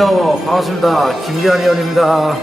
안녕하세요. 반갑습니다. 김기환 의원입니다.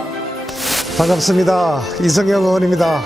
반갑습니다. 이성영 의원입니다.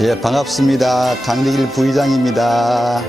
예, 반갑습니다. 강대길 부의장입니다.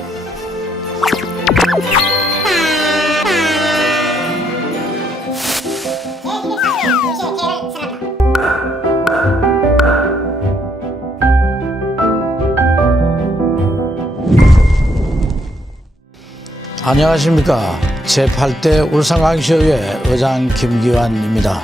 안녕하십니까. 제8대 울산광시의회 의장 김기환입니다.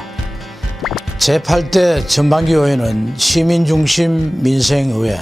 제8대 전반기의회는 시민중심 민생의회,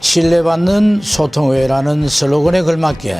신뢰받는 소통의회라는 슬로건에 걸맞게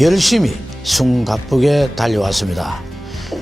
열심히 숨가쁘게 달려왔습니다.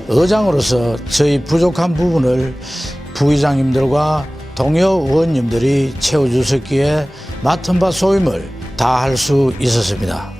의장으로서 저희 부족한 부분을 부의장님들과 동료 의원님들이 채워주셨기에 맡은 바 소임을 다할 수 있었습니다.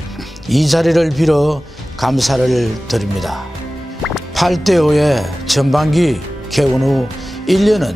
이 자리를 빌어 감사를 드립니다. 8대5의 전반기 개원 후 1년은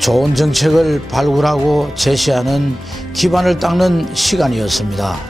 좋은 정책을 발굴하고 제시하는 기반을 닦는 시간이었습니다.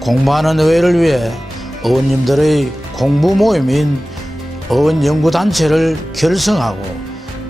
공부하는 의회를 위해 의원님들의 공부 모임인 의원연구단체를 결성하고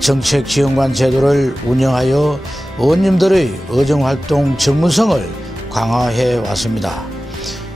정책지원관 제도를 운영하여 의원님들의 의정활동 전문성을 강화해 왔습니다.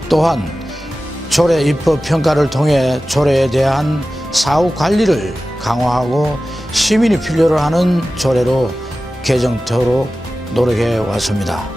또한 조례 입법 평가를 통해 조례에 대한 사후 관리를 강화하고 시민이 필요로 하는 조례로 개정토록 노력해 왔습니다.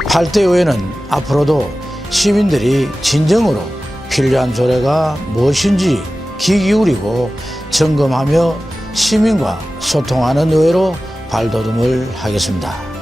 8대 의회는 앞으로도 시민들이 진정으로 필요한 조례가 무엇인지 귀 기울이고 점검하며 시민과 소통하는 의회로 발돋움을 하겠습니다.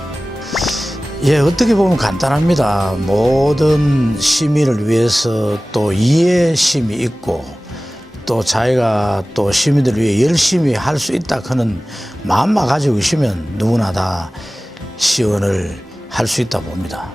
예, 어떻게 보면 간단합니다. 모든 시민을 위해서 또 이해심이 있고 또 자기가 또 시민들을 위해 열심히 할 수 있다 하는 마음만 가지고 있으면 누구나 다 시연을 할 수 있다 봅니다.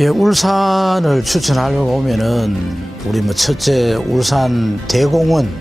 예, 울산을 추천하려고 오면은 우리 뭐 첫째 울산 대공원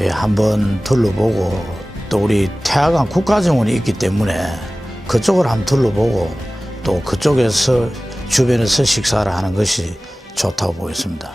예, 한번 둘러보고 또 우리 태화강 국가정원이 있기 때문에 그쪽을 한번 둘러보고 또 그쪽에서 주변에서 식사를 하는 것이 좋다고 보겠습니다.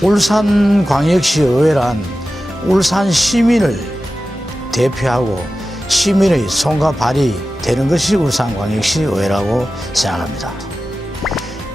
울산광역시 의회란 울산 시민을 대표하고 시민의 손과 발이 되는 것이 울산광역시 의회라고 생각합니다.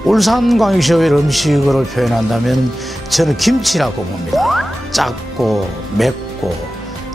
울산광역시 의회 음식을 표현한다면 저는 김치라고 봅니다. 작고 맵고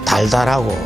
달달하고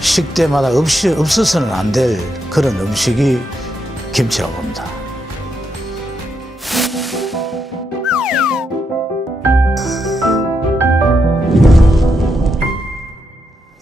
식대마다 없이 없어서는 안 될 그런 음식이 김치라고 봅니다.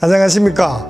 안녕하십니까.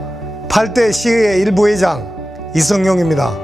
8대 시의회 일부 회장 이성용입니다.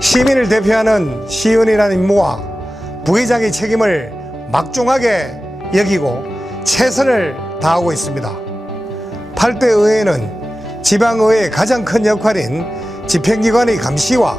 시민을 대표하는 시의원이라는 임무와 부회장의 책임을 막중하게 여기고 최선을 다하고 있습니다. 8대 의회는 지방의회의 가장 큰 역할인 집행기관의 감시와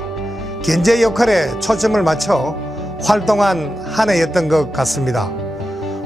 견제 역할에 초점을 맞춰 활동한 한 해였던 것 같습니다.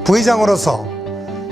부의장으로서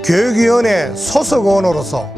교육위원회 소속 의원으로서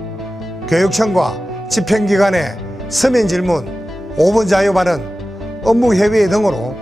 교육청과 집행기관의 서면 질문, 5분 자유 발언, 업무 협의 등으로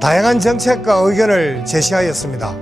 다양한 정책과 의견을 제시하였습니다.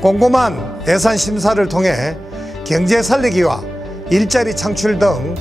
꼼꼼한 예산 심사를 통해 경제 살리기와 일자리 창출 등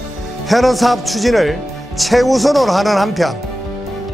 현안 사업 추진을 최우선으로 하는 한편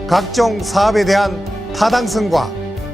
각종 사업에 대한 타당성과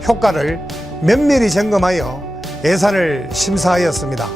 효과를 면밀히 점검하여 예산을 심사하였습니다.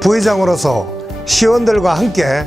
부회장으로서 시원들과 함께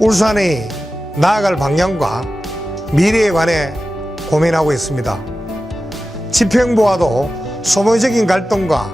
울산의 나아갈 방향과 미래에 관해 고민하고 있습니다. 집행부와도 소모적인 갈등과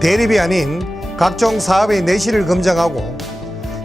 대립이 아닌 각종 사업의 내실을 검증하고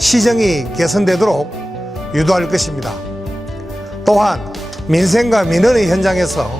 시정이 개선되도록 유도할 것입니다. 또한 민생과 민원의 현장에서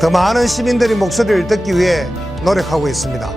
더 많은 시민들의 목소리를 듣기 위해 노력하고 있습니다.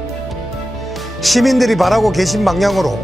시민들이 바라고 계신 방향으로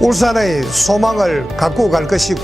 울산의 소망을 갖고 갈 것이고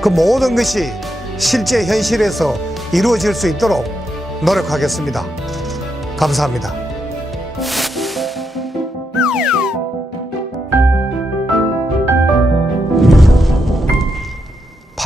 그 모든 것이 실제 현실에서 이루어질 수 있도록 노력하겠습니다. 감사합니다.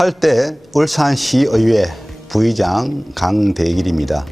팔대 울산시의회 부의장 강대길입니다.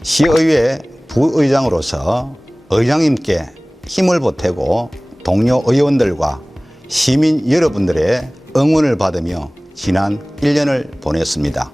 시의회 부의장으로서 의장님께 힘을 보태고 동료 의원들과 시민 여러분들의 응원을 받으며 지난 1년을 보냈습니다.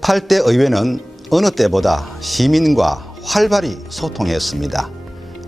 8대 의회는 어느 때보다 시민과 활발히 소통했습니다.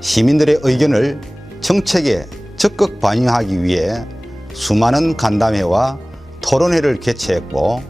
시민들의 의견을 정책에 적극 반영하기 위해 수많은 간담회와 토론회를 개최했고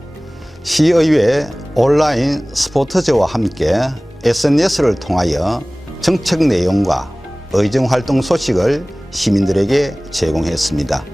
시의회 온라인 스포츠제와 함께 SNS를 통하여 정책 내용과 의정 활동 소식을 시민들에게 제공했습니다.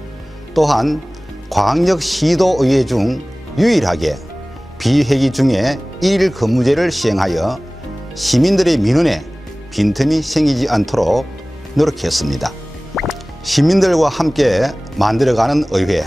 또한 광역 시도의회 중 유일하게 비회기 중에 일일 근무제를 시행하여 시민들의 민원에 빈틈이 생기지 않도록 노력했습니다. 시민들과 함께 만들어가는 의회,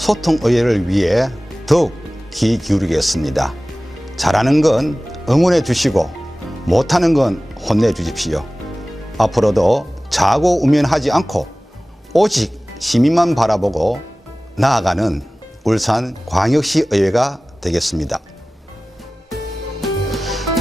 소통의회를 위해 더욱 귀 기울이겠습니다. 잘하는 건 응원해 주시고 못하는 건 혼내 주십시오. 앞으로도 자고 우면하지 않고 오직 시민만 바라보고 나아가는 울산 광역시 의회가 되겠습니다.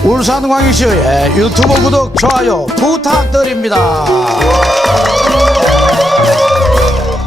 울산 광역시의 유튜브 구독, 좋아요 부탁드립니다.